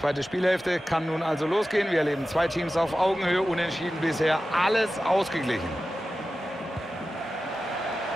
Zweite Spielhälfte kann nun also losgehen. Wir erleben zwei Teams auf Augenhöhe, unentschieden bisher, alles ausgeglichen.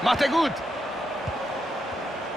Macht er gut.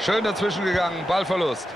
Schön dazwischen gegangen, Ballverlust.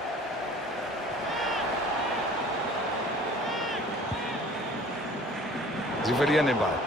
Sie verlieren den Ball.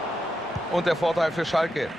Und der Vorteil für Schalke.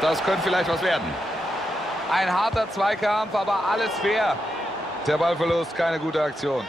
Das könnte vielleicht was werden. Ein harter Zweikampf, aber alles fair. Der Ballverlust, keine gute Aktion.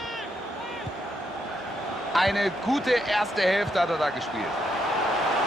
Eine gute erste Hälfte hat er da gespielt.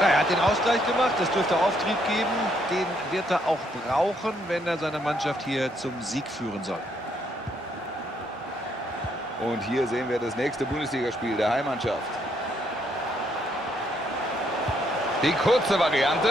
Ja, er hat den Ausgleich gemacht, das dürfte Auftrieb geben. Den wird er auch brauchen, wenn er seine Mannschaft hier zum Sieg führen soll. Und hier sehen wir das nächste Bundesligaspiel der Heimmannschaft. Die kurze Variante.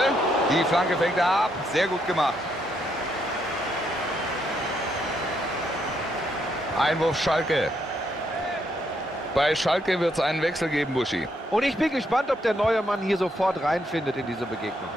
Die Flanke fängt er ab. Sehr gut gemacht. Einwurf Schalke. Bei Schalke wird es einen Wechsel geben, Buschi. Und ich bin gespannt, ob der neue Mann hier sofort reinfindet in diese Begegnung.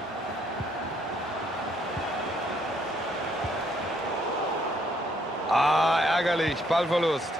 Ah, ärgerlich. Ballverlust.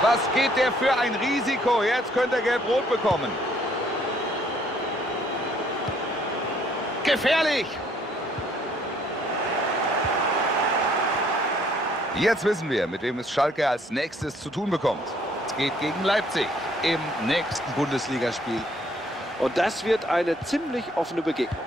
Was geht der für ein Risiko? Jetzt könnte er gelb-rot bekommen. Gefährlich! Jetzt wissen wir, mit wem es Schalke als nächstes zu tun bekommt. Es geht gegen Leipzig im nächsten Bundesligaspiel. Und das wird eine ziemlich offene Begegnung.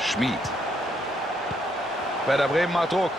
Schmied. Werder Bremen macht Druck.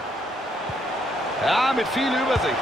Ja, mit viel Übersicht.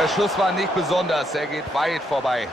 Der Schuss war nicht besonders, er geht weit vorbei.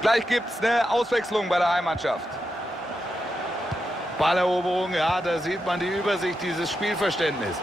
Gleich gibt es eine Auswechslung bei der Heimmannschaft. Balleroberung, ja, da sieht man die Übersicht, dieses Spielverständnis.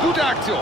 Gute Aktion.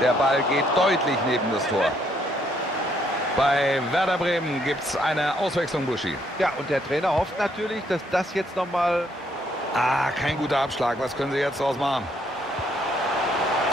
Der Ball geht deutlich neben das Tor. Bei Werder Bremen gibt es eine Auswechslung, Buschi. Ja, und der Trainer hofft natürlich, dass das jetzt nochmal... Ah, kein guter Abschlag. Was können Sie jetzt daraus machen?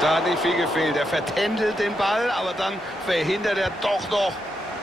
Da hat nicht viel gefehlt. Er vertändelt den Ball, aber dann verhindert er doch noch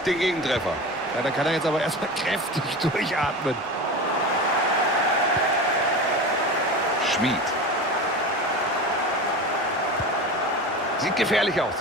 den Gegentreffer. Ja, dann kann er jetzt aber erstmal kräftig durchatmen. Schmied. Sieht gefährlich aus.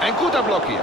Ein guter Block hier.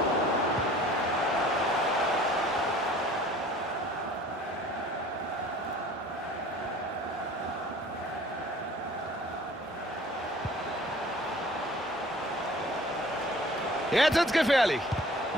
Jetzt ist gefährlich.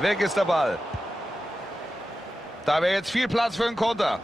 Weg ist der Ball. Da wäre jetzt viel Platz für einen Konter.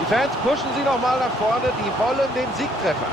Die Fans pushen sie noch mal nach vorne. Die wollen den Siegtreffer.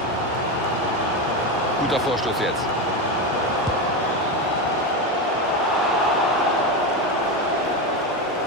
Guter Vorstoß jetzt.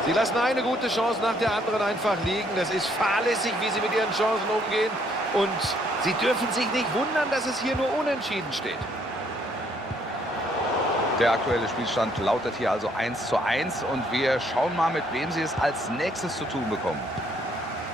Sie lassen eine gute Chance nach der anderen einfach liegen. Das ist fahrlässig, wie sie mit ihren Chancen umgehen. Und sie dürfen sich nicht wundern, dass es hier nur unentschieden steht. Der aktuelle Spielstand lautet hier also 1 zu 1 und wir schauen mal, mit wem sie es als nächstes zu tun bekommen.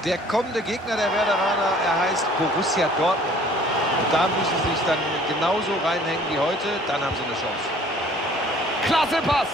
Der kommende Gegner der Werderaner, er heißt Borussia Dortmund. Und da müssen sie sich dann genauso reinhängen wie heute, dann haben sie eine Chance. Klasse Pass!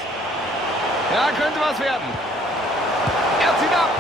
Ja, könnte was werden. Er zieht ab!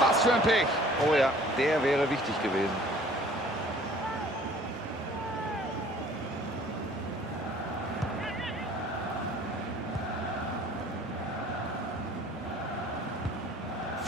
Was für ein Pech! Oh ja, der wäre wichtig gewesen.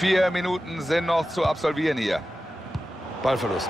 Vier Minuten sind noch zu absolvieren hier. Ballverlust.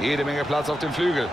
Jede Menge Platz auf dem Flügel.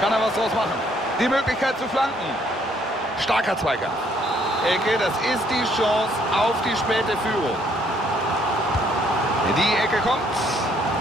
Kann er was draus machen? Die Möglichkeit zu flanken. Starker Zweikampf. Ecke, das ist die Chance auf die späte Führung. Die Ecke kommt.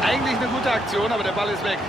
Eigentlich eine gute Aktion, aber der Ball ist weg.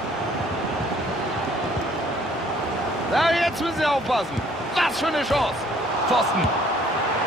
Na, jetzt müssen Sie aufpassen. Was für eine Chance. Pfosten.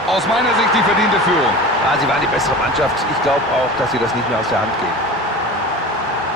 Aus meiner Sicht die verdiente Führung. Ja, sie waren die bessere Mannschaft. Ich glaube auch, dass sie das nicht mehr aus der Hand geben.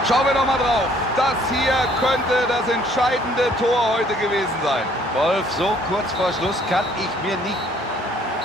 Schauen wir doch mal drauf. Das hier könnte das entscheidende Tor heute gewesen sein. Wolf, so kurz vor Schluss kann ich mir nicht...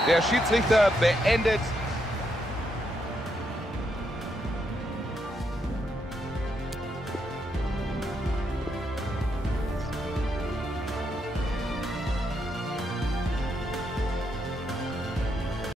Der Schiedsrichter beendet